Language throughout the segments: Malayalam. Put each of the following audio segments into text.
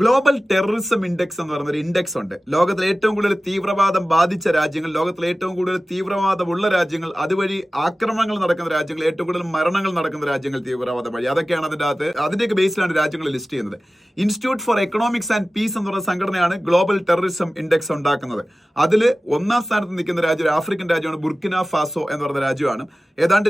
ഗ്ലോബൽ ടെററിസം ഇൻഡെക്സ് എന്ന് പറയുന്ന ഒരു ഇൻഡെക്സ് ഉണ്ട്. ലോകത്തിലെ ഏറ്റവും കൂടുതൽ തീവ്രവാദം ബാധിച്ച രാജ്യങ്ങൾ ലോകത്തിലെ ഏറ്റവും കൂടുതൽ തീവ്രവാദമുള്ള രാജ്യങ്ങൾ അതുവഴി ആക്രമണങ്ങൾ നടക്കുന്ന രാജ്യങ്ങൾ ഏറ്റവും കൂടുതൽ മരണങ്ങൾ നടക്കുന്ന രാജ്യങ്ങൾ തീവ്രവാദം വഴി. അതൊക്കെയാണ് അതിന്റെ അകത്ത് അതിന്റെയൊക്കെ ബേസിലാണ് രാജ്യങ്ങൾ ലിസ്റ്റ് ചെയ്യുന്നത്. Institute for economics and peace എന്ന് പറയുന്ന സംഘടനയാണ് ഗ്ലോബൽ ടെററിസം ഇൻഡെക്സ് ഉണ്ടാക്കുന്നത്. അതിൽ ഒന്നാം സ്ഥാനത്ത് നിൽക്കുന്ന രാജ്യം ആഫ്രിക്കൻ രാജ്യമാണ് ബുർക്കിന ഫാസോ എന്ന് പറയുന്ന രാജ്യമാണ്. ഏതാണ്ട്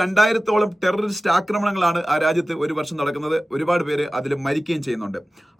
രണ്ടായിരത്തോളം ടെററിസ്റ്റ് ആക്രമണങ്ങളാണ് ആ രാജ്യത്ത് ഒരു വർഷം നടക്കുന്നത്. ഒരുപാട് പേര് അതിൽ മരിക്കുകയും ചെയ്യുന്നുണ്ട്.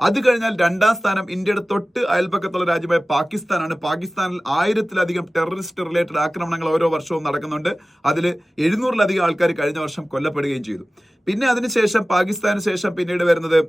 അത് കഴിഞ്ഞാൽ രണ്ടാം സ്ഥാനം ഇന്ത്യയുടെ തൊട്ട് അയൽപക്കത്തുള്ള രാജ്യമായ പാകിസ്ഥാനാണ്. പാകിസ്ഥാനിൽ ആയിരത്തിലധികം ടെററിസ്റ്റ് റിലേറ്റഡ് ആക്രമണങ്ങൾ ഓരോ വർഷവും നടക്കുന്നുണ്ട്. അതിൽ എഴുന്നൂറിലധികം ആൾക്കാർ കഴിഞ്ഞ വർഷം കൊല്ലപ്പെടുകയും ചെയ്തു. പിന്നെ അതിനുശേഷം പാകിസ്ഥാന് ശേഷം പിന്നീട് വരുന്നത്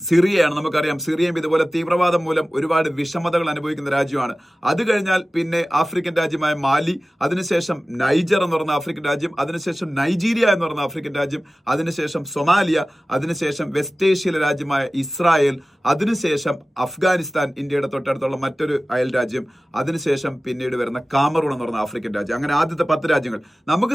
സിറിയയാണ്. നമുക്കറിയാം സിറിയയും ഇതുപോലെ തീവ്രവാദം മൂലം ഒരുപാട് വിഷമതകൾ അനുഭവിക്കുന്ന രാജ്യമാണ്. അത് കഴിഞ്ഞാൽ പിന്നെ ആഫ്രിക്കൻ രാജ്യമായ മാലി അതിനുശേഷം നൈജർ എന്ന് പറയുന്ന ആഫ്രിക്കൻ രാജ്യം അതിനുശേഷം നൈജീരിയ എന്ന് പറയുന്ന ആഫ്രിക്കൻ രാജ്യം അതിനുശേഷം സൊമാലിയ അതിനുശേഷം വെസ്റ്റ് ഏഷ്യയിലെ രാജ്യമായ ഇസ്രായേൽ അതിനുശേഷം അഫ്ഗാനിസ്ഥാൻ ഇന്ത്യയുടെ തൊട്ടടുത്തുള്ള മറ്റൊരു അയൽ രാജ്യം അതിനുശേഷം പിന്നീട് വരുന്ന കാമറൂൺ എന്ന് പറയുന്ന ആഫ്രിക്കൻ രാജ്യം. അങ്ങനെ ആദ്യത്തെ പത്ത് രാജ്യങ്ങൾ. നമുക്ക്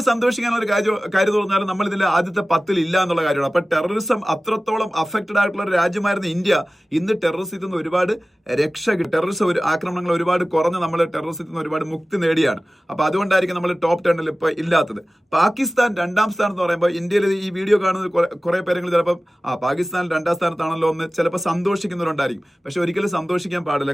സന്തോഷിക്കാനുള്ള ഒരു കാര്യം കാര്യം പറഞ്ഞാൽ നമ്മൾ ഇതിൽ ആദ്യത്തെ പത്തിൽ ഇല്ല എന്നുള്ള കാര്യമാണ്. അപ്പൊ ടെററിസം അത്രത്തോളം അഫക്റ്റഡ് ആയിട്ടുള്ള ഒരു രാജ്യമായിരുന്ന ഇന്ത്യ. ഇന്ന് ടെററിസത്തിൽ നിന്ന് ഒരുപാട് രക്ഷ ടെററിസം ഒരു ആക്രമണങ്ങൾ ഒരുപാട് കുറഞ്ഞ് നമ്മൾ ടെററിസത്തിൽ നിന്ന് ഒരുപാട് മുക്തി നേടിയാണ്. അപ്പൊ അതുകൊണ്ടായിരിക്കും നമ്മൾ ടോപ്പ് ടെണ്ണിൽ ഇപ്പൊ ഇല്ലാത്തത്. പാകിസ്ഥാൻ രണ്ടാം സ്ഥാനം എന്ന് പറയുമ്പോൾ ഇന്ത്യയിൽ ഈ വീഡിയോ കാണുന്ന കുറെ- പേരെങ്കിലും ചിലപ്പോൾ ആ പാകിസ്ഥാൻ രണ്ടാം സ്ഥാനത്താണല്ലോ എന്ന് ചിലപ്പോൾ സന്തോഷിക്കുന്നവരുണ്ടായിരിക്കും. പക്ഷെ ഒരിക്കലും സന്തോഷിക്കാൻ പാടില്ല.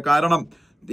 കാരണം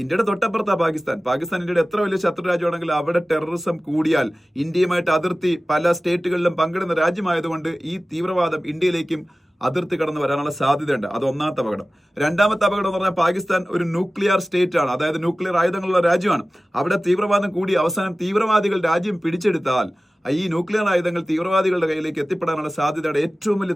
ഇന്ത്യയുടെ തൊട്ടപ്പുറത്താണ് പാകിസ്ഥാൻ. പാകിസ്ഥാൻ ഇന്ത്യയുടെ എത്ര വലിയ ശത്രു രാജ്യമാണെങ്കിലും അവിടെ ടെററിസം കൂടിയാൽ ഇന്ത്യയുമായിട്ട് അതിർത്തി പല സ്റ്റേറ്റുകളിലും പങ്കിടുന്ന രാജ്യമായതുകൊണ്ട് ഈ തീവ്രവാദം ഇന്ത്യയിലേക്കും അതിർത്തി കടന്നു വരാനുള്ള സാധ്യതയുണ്ട്. അത് ഒന്നാമത്തെ അപകടം. രണ്ടാമത്തെ അപകടം എന്ന് പറഞ്ഞാൽ പാകിസ്ഥാൻ ഒരു ന്യൂക്ലിയർ സ്റ്റേറ്റ് ആണ്. അതായത് ന്യൂക്ലിയർ ആയുധങ്ങളുള്ള രാജ്യമാണ്. അവിടെ തീവ്രവാദം കൂടി അവസാനം തീവ്രവാദികൾ രാജ്യം പിടിച്ചെടുത്താൽ ഈ ന്യൂക്ലിയർ ആയുധങ്ങൾ തീവ്രവാദികളുടെ കയ്യിലേക്ക് എത്തിപ്പെടാനുള്ള സാധ്യതയുടെ ഏറ്റവും വലിയ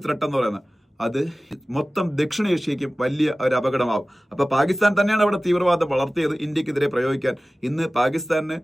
ത്രട്ടം എന്ന് പറയുന്നത് അത് മൊത്തം ദക്ഷിണേഷ്യയ്ക്കും വലിയ ഒരു അപകടമാവും. അപ്പൊ പാകിസ്ഥാൻ തന്നെയാണ് അവിടെ തീവ്രവാദം വളർത്തിയത് ഇന്ത്യക്കെതിരെ പ്രയോഗിക്കാൻ. ഇന്ന് പാകിസ്ഥാന്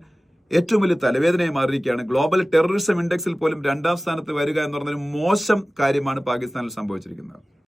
ഏറ്റവും വലിയ തലവേദനയായി മാറിയിരിക്കുകയാണ്. ഗ്ലോബൽ ടെററിസം ഇൻഡെക്സിൽ പോലും രണ്ടാം സ്ഥാനത്ത് വരിക എന്ന് പറഞ്ഞൊരു മോശം കാര്യമാണ് പാകിസ്ഥാനിൽ സംഭവിച്ചിരിക്കുന്നത്.